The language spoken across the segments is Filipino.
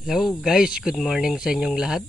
Hello guys, good morning sa inyong lahat.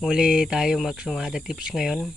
Muli tayo magsumada tips ngayon.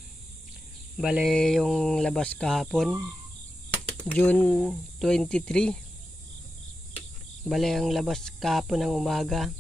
Bale yung labas kahapon, June 23. Bale ang labas kahapon ng umaga,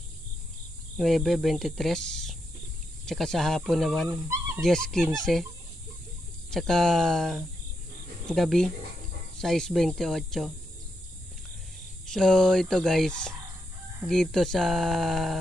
9.23. Tsaka sa hapon naman, 10.15. Tsaka gabi, 6.28. So ito guys, dito sa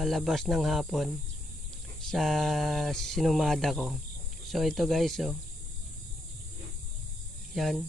labas ng hapon sa sinumada ko. So ito guys oh. Yan.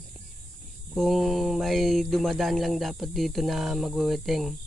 Kung may dumadaan lang dapat dito na magwiwiting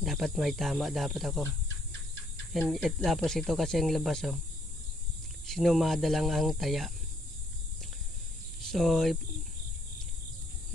dapat may tama dapat ako. Yan, et, tapos ito kasi yung labas oh. Sinumada lang ang taya. So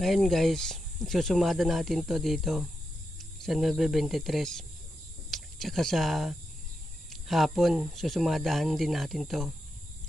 ngayon guys susumada natin to dito sa 9.23 tsaka sa hapon susumadahan din natin to.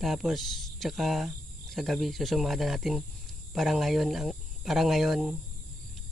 Tapos tsaka sa gabi susumada natin. Para ngayon ang para ngayon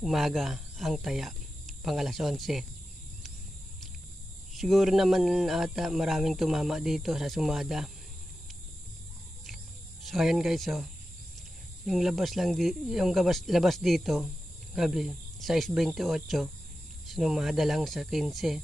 umaga ang taya pang alas 11 siguro naman ata maraming tumama dito sa sumada. So ayan guys oh. Yung labas lang di, yung labas, labas dito gabi size 28 sinumada lang sa 15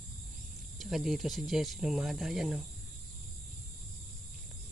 tsaka dito sa 10 sinumada. Yan no?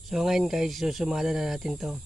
So ngayon guys susumada na natin to.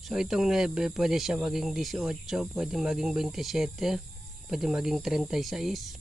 So itong 9 pwede siya maging 18 pwede maging 27 pwede maging 36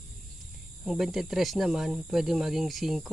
ang 23 naman pwede maging 5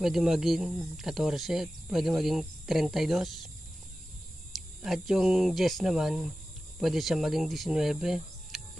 pwede maging 14 pwede maging 32 at yung 10 naman pwede siya maging 19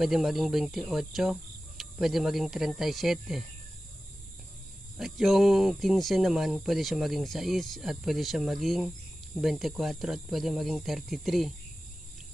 pwede maging 28 pwede maging 37. At yung 15 naman, pwede siya maging 6 at pwede siya maging 24 at pwede maging 33.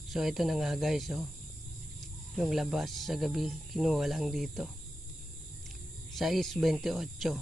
So ito na nga guys, oh. Yung labas sa gabi, kinuha lang dito. 6, 28. So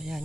ayan.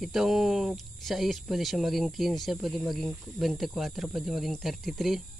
Itong 6 pwede siya maging 15, pwede maging 24, pwede maging 33.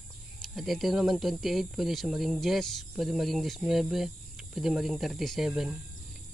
At ito naman 28, pwede siya maging 10, pwede maging 19, pwede maging 37.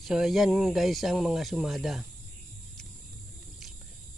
So, yan guys ang mga sumada.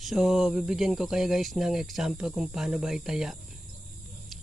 So, bibigyan ko kayo guys ng example kung paano ba itaya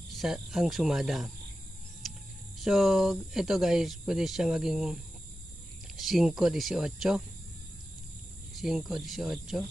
sa ang sumada. So, ito guys, pwede siya maging 5, 18. 5, 18.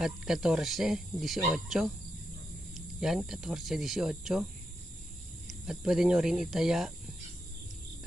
At 14, 18. Yan, 14, 18 at pwede nyo rin itaya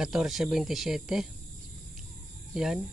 14.27 yan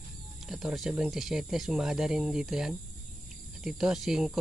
14.27 sumada rin dito yan. At ito 5.27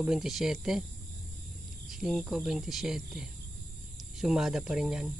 5.27 sumada pa rin yan.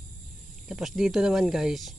Tapos dito naman guys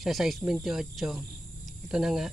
sa size 28 ito na nga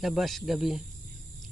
labas gabi.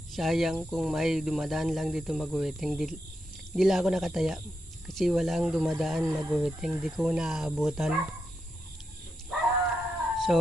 Sayang kung may dumadaan lang dito mag-waiting di, di lang ako nakataya kasi walang dumadaan na gumiting hindi ko naaabutan so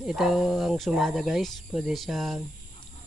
ito ang sumada guys. Pwede siya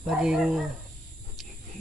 maging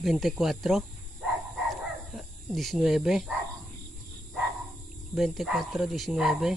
24 19 24 19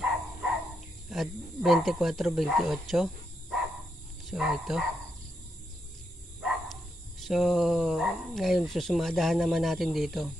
at 24 28 so ito. So ngayon susumadahan naman natin dito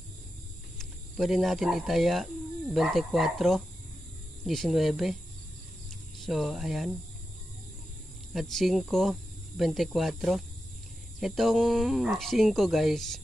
pwede natin itaya 24 19 so ayan. At 5 24 itong 5 guys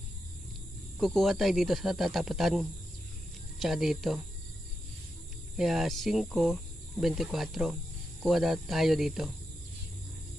kukuha tayo dito sa tatapatan. Tsaka dito. Kaya 5 24 kuha tayo dito.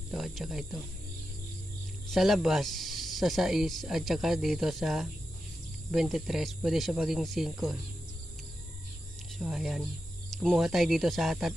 Ito at tsaka ito. Sa labas sa 6 at tsaka dito sa 23 pwede siya maging 5 so ayan. Kumuha tayo dito sa tat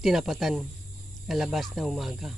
tinapatan na labas na umaga.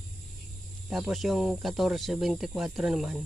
Tapos yung 14.24 naman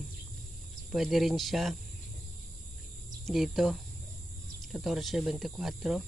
pwede rin siya dito. 14.24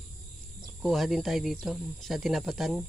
kuha din tayo dito sa tinapatan.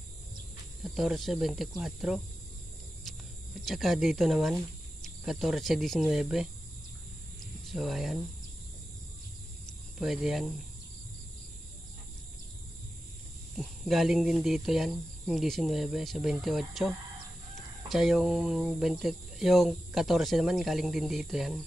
14.24 at saka dito naman 14.19 so ayan pwede yan galing din dito yan yung 19 sa 28 Tsaka yung 20, yung 14 naman galing din dito yan.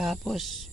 Tapos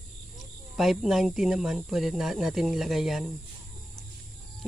590 naman pwede na, natin ilagay yan.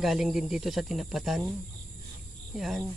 Galing din dito sa tinapatan. Yan.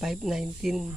519.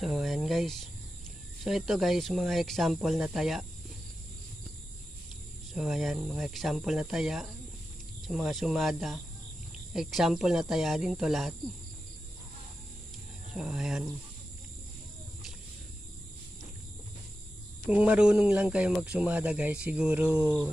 So yan guys. So ito guys mga example na taya. So ayan mga example na taya sa mga sumada. Example na taya din to lahat. So, ayan. Kung marunong lang kayo magsumada guys, siguro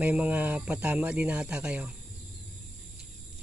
may mga patama din ata kayo.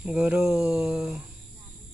Siguro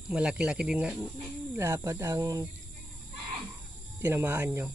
malaki-laki din na, dapat ang tinamaan nyo.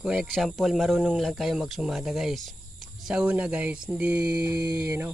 Kung example, marunong lang kayo magsumada guys. Sa una guys, hindi, you know,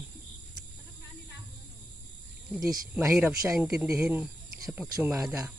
hindi mahirap siya intindihin sa pagsumada.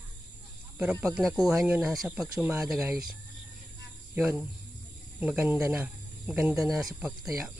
Pero pag nakuha nyo na sa pagsumada guys, yun, maganda na. Maganda na sa pagtaya.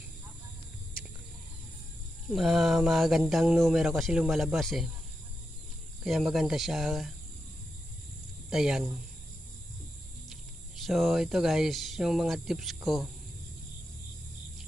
Ma magandang numero kasi lumalabas eh. Kaya maganda siya tayan. So ito guys, yung mga tips ko.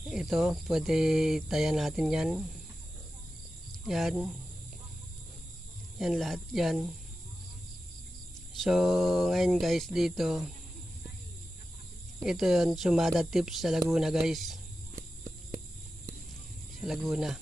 Ito, pwede tayan natin yan. Yan, yan lahat yan. So, ngayon guys dito, ito yon sumada tips sa Laguna guys. Sa Laguna.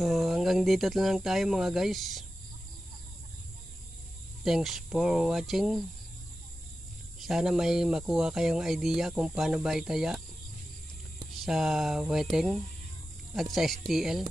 So, hanggang dito lang tayo mga guys. Thanks for watching. Sana may makuha kayong idea kung paano ba itaya sa wetting at sa STL.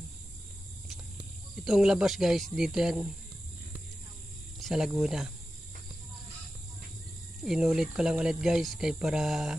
Itong labas guys, dito yan sa Laguna. Inulit ko lang ulit guys kay para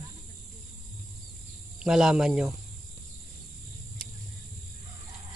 malaman nyo.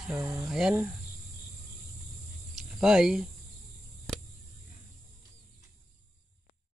So, ayan. Bye.